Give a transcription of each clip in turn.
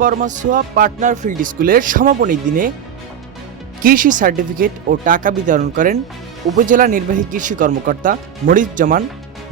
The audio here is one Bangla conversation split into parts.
বর্মা সোয়া পার্টনার ফিল্ড স্কুলের সমাপনী দিনে কৃষি সার্টিফিকেট ও টাকা বিতরণ করেন উপজেলা নির্বাহী কৃষি কর্মকর্তা মনিরুজ্জামান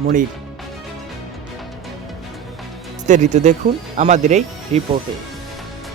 মনির। বিস্তারিত দেখুন আমাদের এই রিপোর্টে।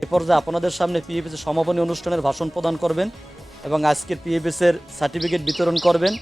এ পর্যায়ে আপনাদের সামনে পিএফএস এর সমাপনী অনুষ্ঠানের ভাষণ প্রদান করবেন এবং আজকের পিএফএস এর সার্টিফিকেট বিতরণ করবেন।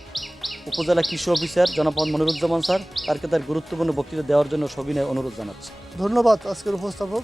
উপজেলা কৃষি অফিসার জনপদ মনিরুজ্জামান স্যার, তারকে তার গুরুত্বপূর্ণ বক্তৃতা দেওয়ার জন্য সবিনয় অনুরোধ জানাচ্ছি। ধন্যবাদ আজকের উপস্থাপক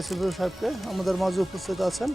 এসিবি সাহেবকে। আমাদের মাঝে উপস্থিত আছেন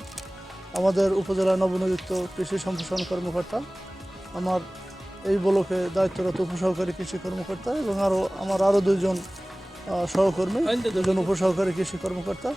আমাদের উপজেলা নবনিযুক্ত কৃষি সম্প্রসারণ কর্মকর্তা, আমার এই ব্লকে দায়িত্বরত উপসহকারী কৃষি কর্মকর্তা এবং আরও আমার আরও দুজন সহকর্মী দুজন উপসহকারী কৃষি কর্মকর্তা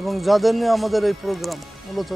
এবং যাদের নিয়ে আমাদের এই প্রোগ্রাম, মূলত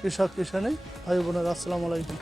কৃষক কৃষানি ভাই বোনের, আসসালামু আলাইকুম।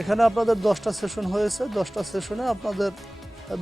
এখানে আপনাদের দশটা সেশন হয়েছে। দশটা সেশনে আপনাদের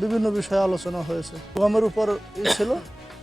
বিভিন্ন বিষয়ে আলোচনা হয়েছে। গমের উপর ছিল।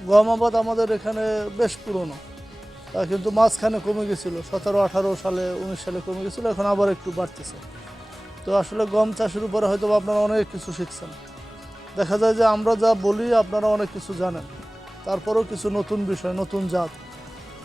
গম আবাদ আমাদের এখানে বেশ পুরনো। কিন্তু মাঝখানে কমে গেছিল। সতেরো, আঠারো সালে, উনিশ সালে কমে গেছিল। এখন আবার একটু বাড়তেছে। তো আসলে গম চাষের উপরে হয়তো আপনারা অনেক কিছু শিখছেন। দেখা যায় যে আমরা যা বলি, আপনারা অনেক কিছু জানেন। তারপরেও কিছু নতুন বিষয়, নতুন জাত।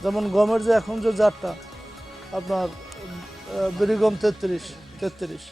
যেমন গমের যে এখন যে জাতটা, আপনার বেরিগম তেত্রিশ। তেত্রিশ।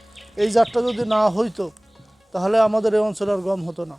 এই জাতটা যদি না হইতো, তাহলে আমাদের এই অঞ্চলে আর গম হতো না।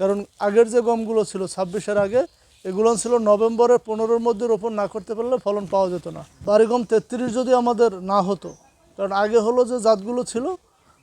কারণ আগের যে গমগুলো ছিল, ছাব্বিশের আগে, এগুলো ছিল নভেম্বরের পনেরোর মধ্যে রোপণ না করতে পারলে ফলন পাওয়া যেত না। বাড়ি গম তেত্রিশ যদি আমাদের না হতো, কারণ আগে হলো যে জাতগুলো ছিল,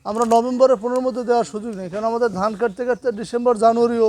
আমরা নভেম্বরের পনেরোর মধ্যে দেওয়ার সুযোগ নেই। কারণ আমাদের ধান কাটতে কাটতে ডিসেম্বর, জানুয়ারিও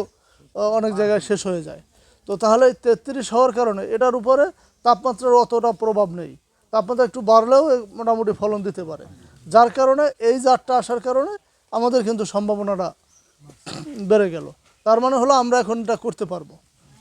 অনেক জায়গায় শেষ হয়ে যায়। তো তাহলে এই তেত্রিশ হওয়ার কারণে এটার উপরে তাপমাত্রার অতটা প্রভাব নেই। তাপমাত্রা একটু বাড়লেও মোটামুটি ফলন দিতে পারে। যার কারণে এই জাতটা আসার কারণে আমাদের কিন্তু সম্ভাবনাটা বেড়ে গেল। তার মানে হলো আমরা এখন এটা করতে পারব।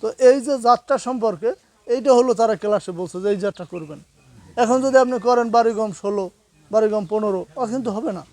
তো এই যে জাতটা সম্পর্কে এইটা হলো তারা ক্লাসে বলছে যে এই জাতটা করবেন। এখন যদি আপনি করেন বাড়িগম ষোলো, বাড়িগম পনেরো ও কিন্তু হবে না।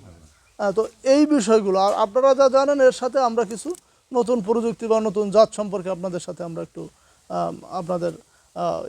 তো এই বিষয়গুলো, আর আপনারা যা জানেন এর সাথে আমরা কিছু নতুন প্রযুক্তি বা নতুন জাত সম্পর্কে আপনাদের সাথে আমরা একটু আপনাদের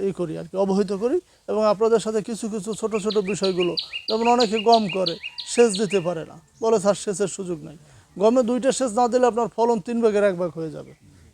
ই করি আর কি, অবহিত করি এবং আপনাদের সাথে কিছু কিছু ছোট ছোট বিষয়গুলো যেমন অনেকে গম করে, সেচ দিতে পারে না। বলে, স্যার, সেচের সুযোগ নাই। গমে দুইটা সেচ না দিলে আপনার ফলন তিন ভাগের এক ভাগ হয়ে যাবে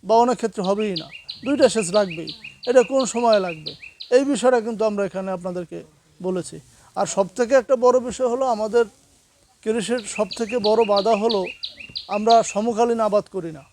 বা অনেক ক্ষেত্রে হবেই না। দুইটা সেচ লাগবেই, এটা কোন সময় লাগবে? এই বিষয়টা কিন্তু আমরা এখানে আপনাদেরকে বলেছি। আর সবথেকে একটা বড় বিষয় হলো, আমাদের কৃষির সবথেকে বড় বাধা হলো, আমরা সমকালীন আবাদ করি না।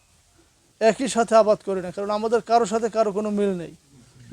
একই সাথে আবাদ করি না, কারণ আমাদের কারোর সাথে কারও কোনো মিল নেই।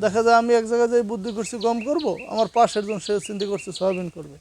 দেখা যায় আমি এক জায়গায় যাই বুদ্ধি করছি, গম করব, আমার পাশের জন সে চিন্তা করছে, সয়াবিন করবে।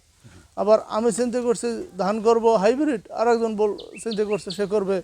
আবার আমি চিন্তা করছি, ধান করব, হাইব্রিড আর একজন বল, চিন্তা করছে সে করবে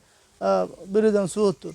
বিরিধান চুয়াত্তর।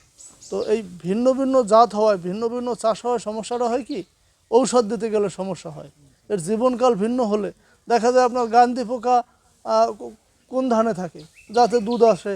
তো এই ভিন্ন ভিন্ন জাত হওয়ায়, ভিন্ন ভিন্ন চাষ হওয়ায় সমস্যাটা হয় কি? ঔষধ দিতে গেলে সমস্যা হয়। এর জীবনকাল ভিন্ন হলে। দেখা যায় আপনার গান্ধী পোকা কোন ধানে থাকে? যাতে দুধ আসে,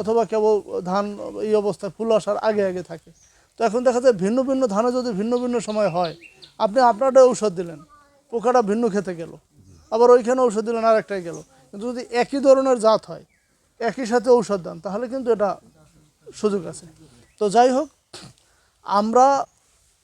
অথবা কেবল ধান এই অবস্থায় ফুল আসার আগে আগে থাকে। তো এখন দেখা যায় ভিন্ন ভিন্ন ধানে যদি ভিন্ন ভিন্ন সময় হয়, আপনি আপনারটা ঔষধ দিলেন, পোকাটা ভিন্ন খেতে গেল, আবার ওইখানে ঔষধ দিলেন আর একটাই গেল। কিন্তু যদি একই ধরনের জাত হয়, একই সাথে ঔষধ দেন, তাহলে কিন্তু এটা সুযোগ আছে। তো যাই হোক, আমরা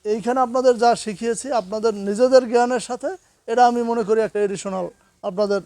এইখানে আপনাদের যা শিখিয়েছি, আপনাদের নিজেদের জ্ঞানের সাথে, এটা আমি মনে করি একটা এডিশনাল আপনাদের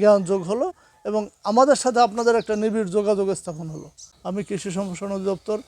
জ্ঞান যোগ হলো, এবং আমাদের সাথে আপনাদের একটা নিবিড় যোগাযোগ স্থাপন হলো। আমি কৃষি সম্প্রসারণ অধিদপ্তর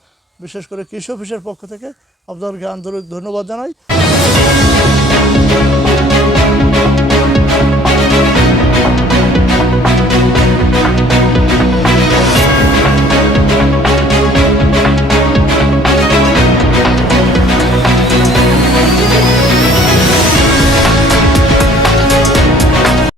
বিশেষ করে কৃষি অফিসের পক্ষ থেকে আপনাদেরকে আন্তরিক ধন্যবাদ জানাই।